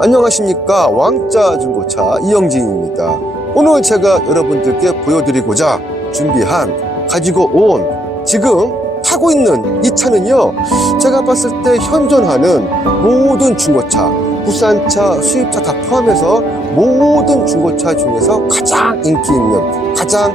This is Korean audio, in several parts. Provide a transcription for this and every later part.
안녕하십니까. 왕자 중고차 이영진입니다. 오늘 제가 여러분들께 보여드리고자 준비한 가지고 온 지금 타고 있는 이 차는요 제가 봤을 때 현존하는 모든 중고차 국산차 수입차 다 포함해서 모든 중고차 중에서 가장 인기 있는 가장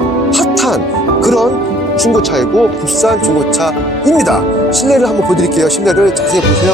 핫한 그런 중고차이고 국산 중고차입니다. 실내를 한번 보여드릴게요. 실내를 자세히 보세요.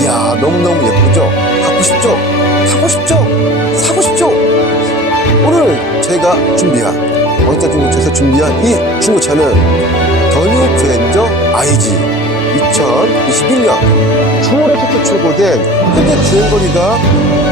이야 너무너무 예쁘죠 갖고 싶죠 타고 싶죠 사고 싶죠 오늘 제가 준비한 왕자 중고차에서 준비한 이 중고차는 더뉴 그랜저 IG 2021년 9월에 첫째 출고된 현재 주행거리가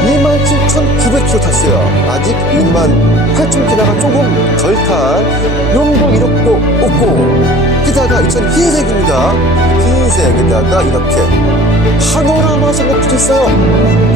27,900km 탔어요. 아직 28,000km가 조금 덜 탄 용도 이력도 없고 이 차는 흰색입니다. 흰색에다가 이렇게 파노라마 썬루프도 있어요.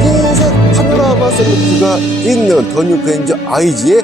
흰색 파노라마 썬루프가 있는 더뉴 그랜저 IG의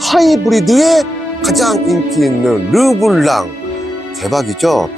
하이브리드의 가장 인기 있는 르블랑 대박이죠.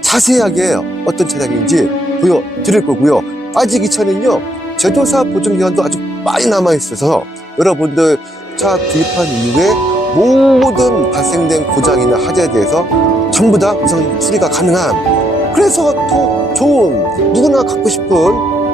자세하게 어떤 차량인지 보여드릴 거고요. 아직 이 차는요, 제조사 보증 기간도 아직 많이 남아 있어서 여러분들 차 구입한 이후에 모든 발생된 고장이나 하자에 대해서 전부 다 우선 수리가 가능한 그래서 더 좋은 누구나 갖고 싶은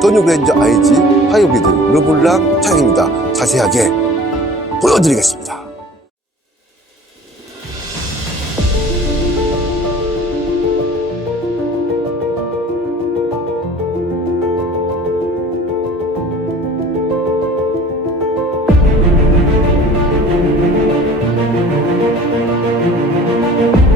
더뉴 그랜저 IG 하이브리드 르블랑 차량입니다. 자세하게 보여드리겠습니다.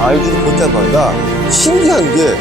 IG를 볼 때마다 신기한 게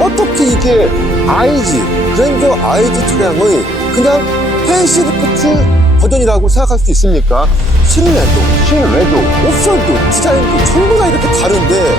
어떻게 이게 IG, 그랜저 IG 차량의 그냥 페이스리프트 버전이라고 생각할 수 있습니까? 실내도, 실외도, 옵션도, 디자인도 전부 다 이렇게 다른데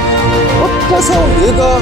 어째서 얘가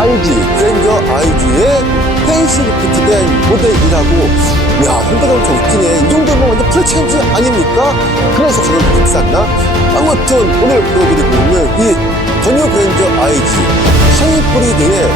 IG, 그랜저 IG의 페이스리프트된 모델이라고 야, 혼자가 엄청 웃기네. 이 정도면 완전 풀체인지 아닙니까? 그래서 가격이 비쌌나? 아무튼 오늘 보여드리고 있는 이 더뉴 그랜저 IG 하이브리드의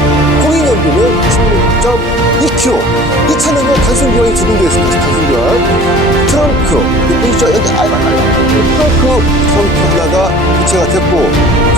공인 연비는 16.2km 이 차는요 단순 교환이 두 군데 있습니다. 단순 교환 트렁크. 보이시죠? 여기 아이 트렁크. 트렁크 하나가 교체가 됐고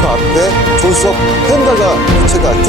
저 앞에 조수석 펜더가 교체가 된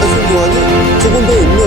단순 교환이 두 군데 있는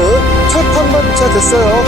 철판만 교체가 됐어요.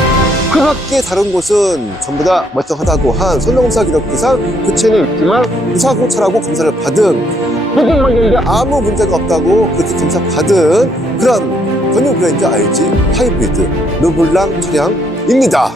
그밖에 다른 곳은 전부 다 멀쩡하다고 한 손동사 기록부상 교체는 있지만 무사고차라고 검사를 받은 모든 관련돼 아무 문제가 없다고 그렇게 검사 받은 그런 번유 그랜저 IG 하이브리드 르블랑 차량입니다.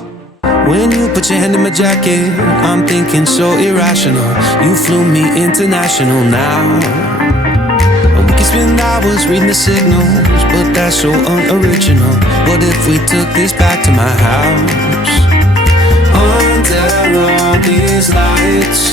When you put your hand in my jacket, I'm thinking so irrational. You flew me international now. We can spend hours reading the signals, but that's so unoriginal. What if we took this back to my house? Under all these lights,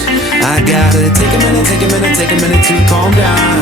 I gotta take a minute, take a minute, take a minute to calm down.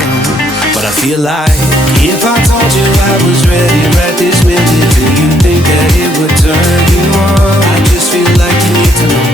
But I feel like if I told you I was ready right this minute, do you think that it would turn you on? I just feel like you need to know.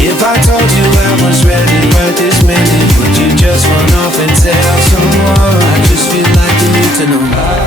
If I told you I was ready right this minute, would you just run off and tell someone? I just feel like you need to know.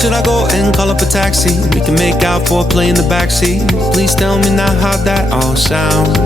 Should I go and call up a taxi? We can make out for play in the backseat. Please tell me now how that all sounds.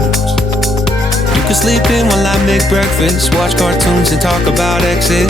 You can sleep in while I make breakfast, watch cartoons and talk about exes.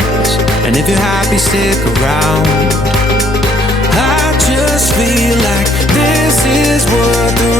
And if you're happy, stick around. I just feel like this is worth the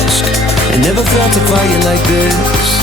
risk. I never felt a fire like this.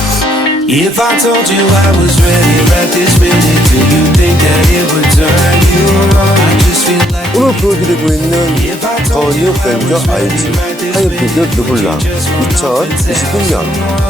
If I told you I was ready right this minute, do you think that it would turn you on? I just feel like 오늘 보여드리고 있는 더 told 뉴 you 벤저 IG 하이브리드 르블랑 2021년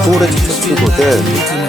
9월에 첫 출고된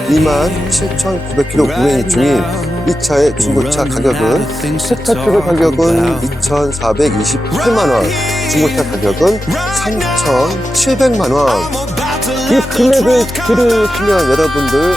27,900km 운행 중인 이 차의 중고차 가격은 세차 출고 가격은 2,428만원 중고차 가격은 3,700만원 이 금액을 들으시면 여러분들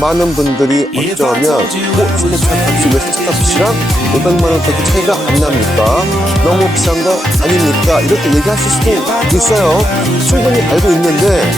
많은 분들이 어쩌면 어, 중고차 값이 왜 세차 값이랑 500만 원밖에 차이가 안 납니까? 너무 비싼 거 아닙니까? 이렇게 얘기하실 수도 있어요. 충분히 알고 있는데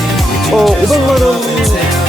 어, 500만 원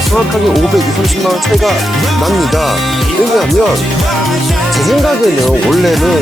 정확하게 530만 원 차이가 납니다. 왜냐하면 제 생각에는 원래는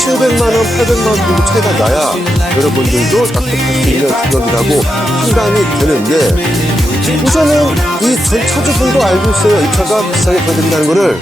700만 원, 800만 원 정도 차이가 나야 여러분들도 납득할 수 있는 가격이라고 판단이 되는데 우선은 이 전 차주분도 알고 있어요. 이 차가 비싸게 가야 된다는 거를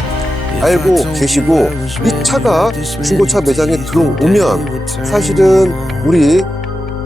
알고 계시고 이 차가 중고차 매장에 들어오면 사실은 우리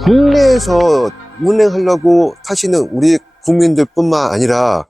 국내에서 운행하려고 타시는 우리 국민들 뿐만 아니라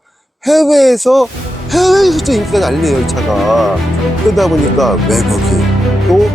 해외에서 해외에서도 인기가 난리예요 이 차가 그러다 보니까 외국인 또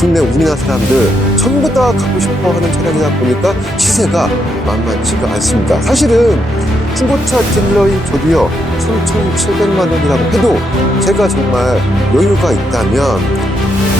국내 우리나라 사람들 전부 다 갖고 싶어 하는 차량이다 보니까 시세가 만만치가 않습니다. 사실은 중고차 딜러인 저도요 3,700만 원이라고 해도 제가 정말 여유가 있다면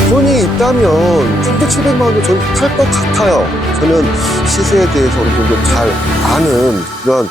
돈이 있다면 3,700만 원도 저는 탈 것 같아요. 저는 시세에 대해서 어느 정도 잘 아는 그런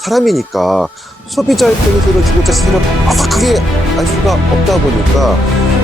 사람이니까 소비자 입장에서는 중고차 시세를 빠삭하게 알 수가 없다 보니까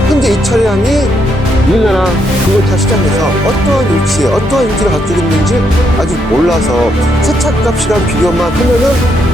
현재 이 차량이 우리나라 중고차 시장에서 어떠한 위치에 어떠한 인기를 가지고 있는지 아직 몰라서 세차 값이랑 비교만 하면은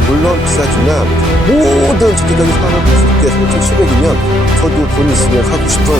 물론 비싸지만 모든 전체적인 상황을 봤을 때 3,700이면 저도 돈 있으면 하고 싶은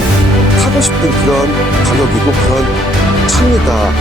타고 싶은 그런 가격이고 그런 차입니다.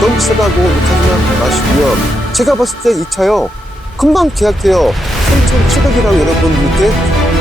너무 비싸다고 못하지만 마시고요. 제가 봤을 때 이 차요. 금방 계약돼요. 3,700이라고 여러분들께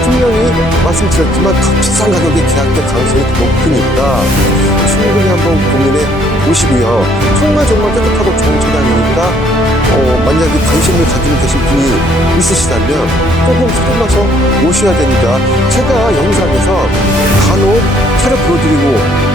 분명히 말씀드렸지만 더 비싼 가격에 계약될 가능성이 더 높으니까 충분히 한번 고민해 보시고요. 정말 정말 깨끗하고 좋은 차량이니까 어, 만약에 관심을 가지고 계신 분이 있으시다면 조금 서둘러서 오셔야 됩니다. 제가 영상에서 간혹 차를 보여드리고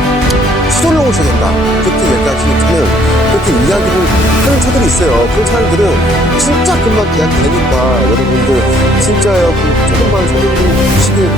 서둘러 오셔야 된다. 그렇게 얘기하시는 차는 그렇게 이야기를 하는 차들이 있어요. 그런 차량들은 진짜 금방 계약되니까 여러분들 진짜요. 그 조금만 서둘러 주시길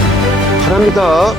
바랍니다.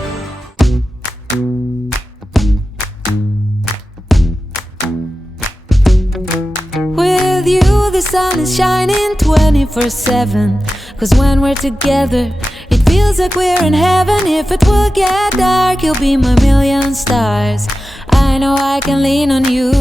The sun is shining 24 7. Cause when we're together, it feels like we're in heaven. If it will get dark, you'll be my million stars. I know I can lean on you.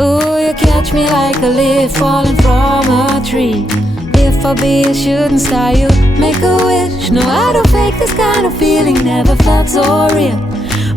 Ooh, you catch me like a leaf falling from a tree. If I be a shooting star, you make a wish. No, I don't fake this kind of feeling, never felt so real.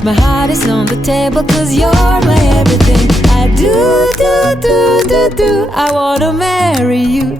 My heart is on the table, cause you're my everything. I do, do, do, do, do. I wanna marry you.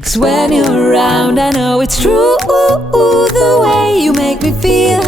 Cause when you're around, I know it's true. You make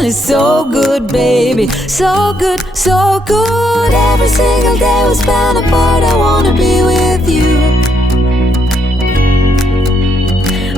me feel is so good, baby. So good, so good. Every single day we spend apart, I wanna be with you.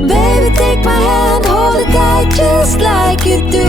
Baby, take my hand, hold it tight just like you do.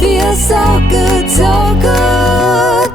Feels so good, so good.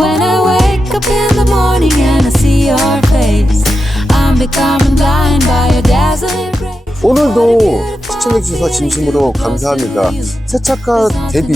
When I wake up in the morning and I see your face, I'm becoming blind by your dazzling grace. 오늘도 시청해주셔서 진심으로 감사합니다. 세차가 대비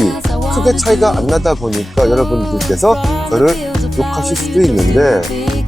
크게 차이가 안 나다 보니까 여러분들께서 저를 욕하실 수도 있는데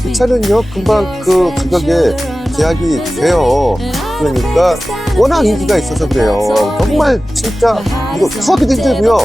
이 차는요 금방 그 가격에 계약이 돼요. 그러니까 워낙 인기가 있어서 그래요. 정말 진짜 이거 구하기도 힘들고요.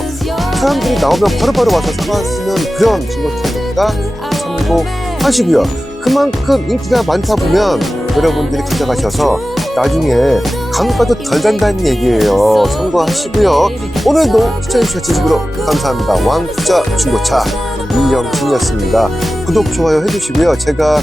사람들이 나오면 바로바로 와서 사가시는 그런 중고차니까 참고 하시고요. 그만큼 인기가 많다 보면 여러분들이 가져가셔서 나중에 감가도 덜 단다는 얘기예요. 참고하시고요. 오늘도 시청해주셔서 진심으로 감사합니다. 왕투자 중고차 이영진이었습니다. 구독, 좋아요 해주시고요. 제가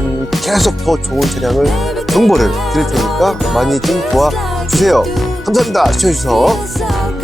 음, 계속 더 좋은 차량을 정보를 드릴 테니까 많이 좀 도와주세요. 감사합니다. 시청해주셔서.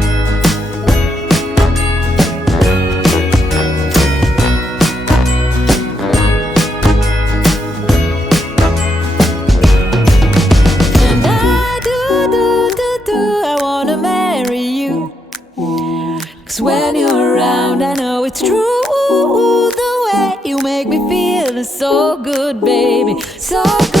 So good, baby. So good,